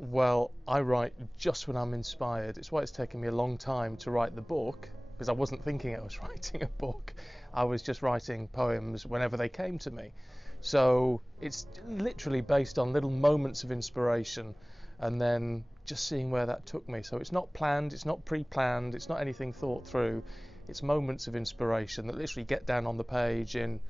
Well, I write just when I'm inspired. It's why it's taken me a long time to write the book because I wasn't thinking I was writing a book. I was just writing poems whenever they came to me. So it's literally based on little moments of inspiration and then just seeing where that took me. So it's not planned, it's not pre planned, it's not anything thought through. It's moments of inspiration that literally get down on the page in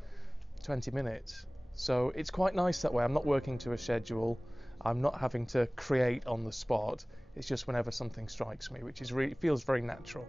20 minutes. So it's quite nice that way. I'm not working to a schedule. I'm not having to create on the spot. It's just whenever something strikes me, which is really feels very natural.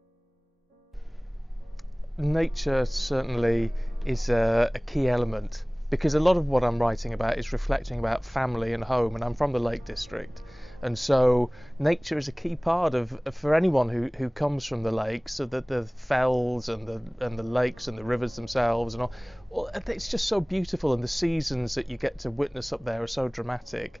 Nature certainly is a, a key element because a lot of what I'm writing about is reflecting about family and home, and I'm from the Lake District. And so nature is a key part of for anyone who, who comes from the lakes, so that the fells and the and the lakes and the rivers themselves and all, well, it's just so beautiful, and the seasons that you get to witness up there are so dramatic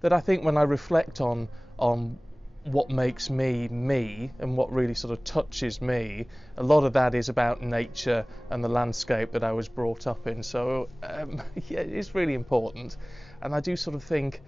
that I think when I reflect on on what makes me me and what really sort of touches me a lot of that is about nature and the landscape that I was brought up in. So um, yeah it's really important. And I do sort of think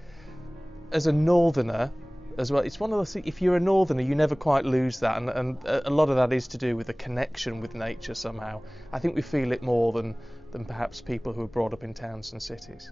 as a northerner as well it's one of those things if you're a northerner you never quite lose that and, and a lot of that is to do with the connection with nature somehow I think we feel it more than than perhaps people who are brought up in towns and cities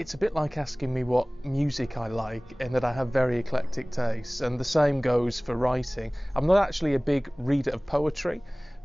it's a bit like asking me what music I like, in that I have very eclectic tastes, and the same goes for writing. I'm not actually a big reader of poetry,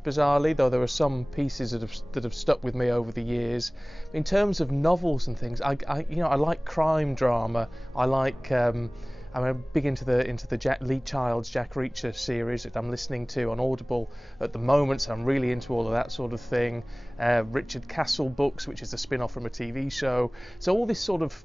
bizarrely, though there are some pieces that have that have stuck with me over the years. In terms of novels and things, I, I you know I like crime drama. I like um, I'm big into the into the Jack Lee Child's Jack Reacher series that I'm listening to on Audible at the moment. So I'm really into all of that sort of thing. Uh, Richard Castle books, which is a spin-off from a TV show. So all this sort of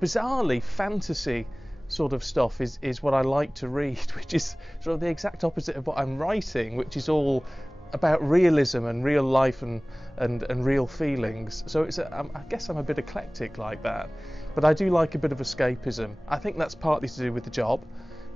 bizarrely fantasy sort of stuff is is what I like to read, which is sort of the exact opposite of what I'm writing, which is all about realism and real life and and, and real feelings. So it's a, um, I guess I'm a bit eclectic like that. But I do like a bit of escapism. I think that's partly to do with the job,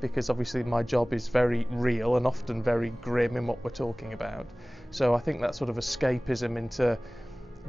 because obviously my job is very real and often very grim in what we're talking about. So I think that sort of escapism into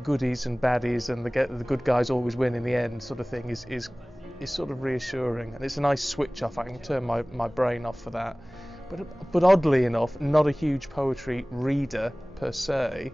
goodies and baddies and the get the good guys always win in the end sort of thing is is is sort of reassuring and it's a nice switch off. I can turn my, my brain off for that. But but oddly enough, not a huge poetry reader per se,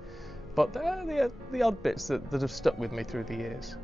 but they're the, the odd bits that, that have stuck with me through the years.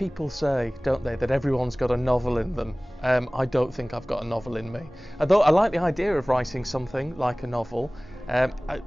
people say, don't they, that everyone's got a novel in them. Um, I don't think I've got a novel in me. Although I like the idea of writing something like a novel, um, I,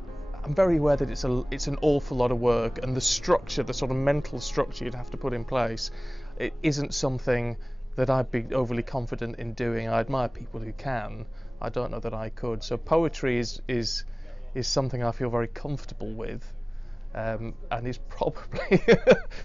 am very aware that it's a it's an awful lot of work, and the structure, the sort of mental structure you'd have to put in place, it isn't something that I'd be overly confident in doing. I admire people who can. I don't know that I could. So poetry is is is something I feel very comfortable with um, and is probably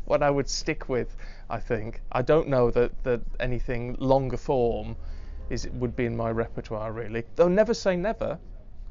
what I would stick with. I think I don't know that that anything longer form is would be in my repertoire really. Though never say never.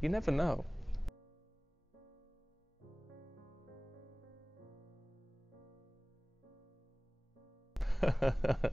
You never know. uh,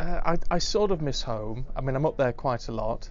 I, I sort of miss home. I mean, I'm up there quite a lot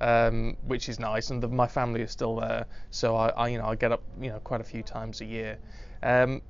um, which is nice, and the, my family is still there, so I, I, you know I get up you know quite a few times a year. Um,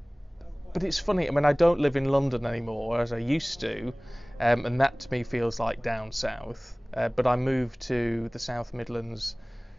but it's funny. I mean, I don't live in London anymore as I used to, um, and that to me feels like down south. Uh, but I moved to the South Midlands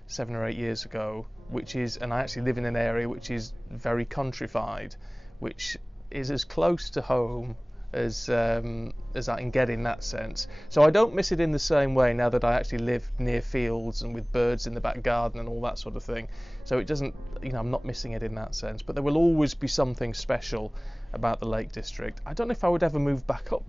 seven or eight years ago, which is, and I actually live in an area which is very countrified, which is as close to home as um, as I can get in that sense. So I don't miss it in the same way now that I actually live near fields and with birds in the back garden and all that sort of thing. So it doesn't, you know, I'm not missing it in that sense. But there will always be something special about the Lake District. I don't know if I would ever move back up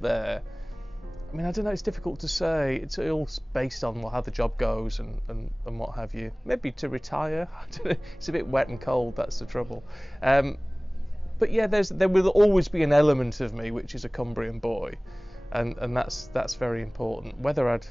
there. I mean, I don't know. It's difficult to say. It's all based on how the job goes and, and, and what have you. Maybe to retire. It's a bit wet and cold. That's the trouble. Um, but yeah, there's there will always be an element of me which is a Cumbrian boy, and and that's that's very important. Whether I'd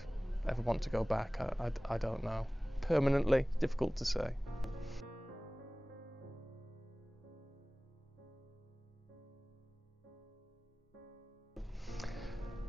ever want to go back, I, I, I don't know. Permanently, difficult to say.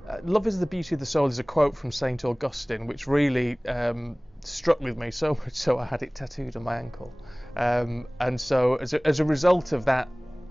uh, Love is the Beauty of the Soul is a quote from St. Augustine, which really um, struck with me so much so I had it tattooed on my ankle. Um, and so, as a, as a result of that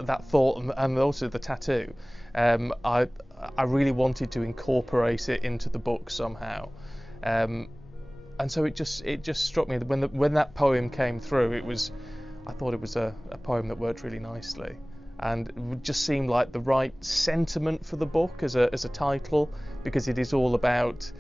that thought and, also the tattoo, um, I I really wanted to incorporate it into the book somehow. Um, and so it just it just struck me that when the, when that poem came through, it was I thought it was a, a poem that worked really nicely and just seem like the right sentiment for the book as a, as a title because it is all about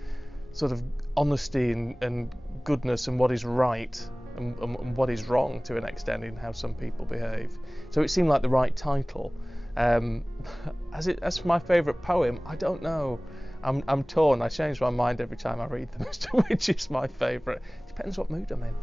sort of honesty and, and goodness and what is right and, and, what is wrong to an extent in how some people behave. So it seemed like the right title. Um, as, it, as for my favourite poem, I don't know. I'm, I'm torn. I change my mind every time I read them as to which is my favourite. Depends what mood I'm in.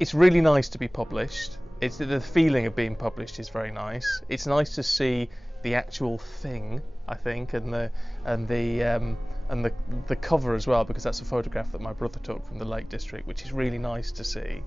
it's really nice to be published. It's the feeling of being published is very nice. It's nice to see the actual thing, I think, and the and the um, and the the cover as well, because that's a photograph that my brother took from the Lake District, which is really nice to see.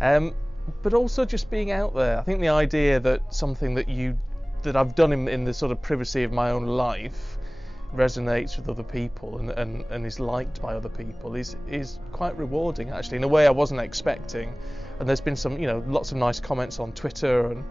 Um, but also just being out there. I think the idea that something that you that I've done in, in the sort of privacy of my own life resonates with other people and, and, and is liked by other people is is quite rewarding actually in a way I wasn't expecting and there's been some you know lots of nice comments on Twitter and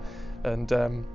and um,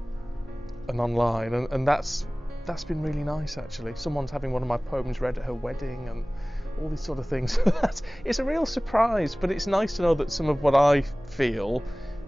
and online and, and that's that's been really nice actually. Someone's having one of my poems read at her wedding and all these sort of things. It's a real surprise but it's nice to know that some of what I feel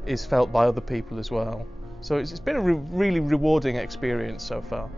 is felt by other people as well. So it's, it's been a re- really rewarding experience so far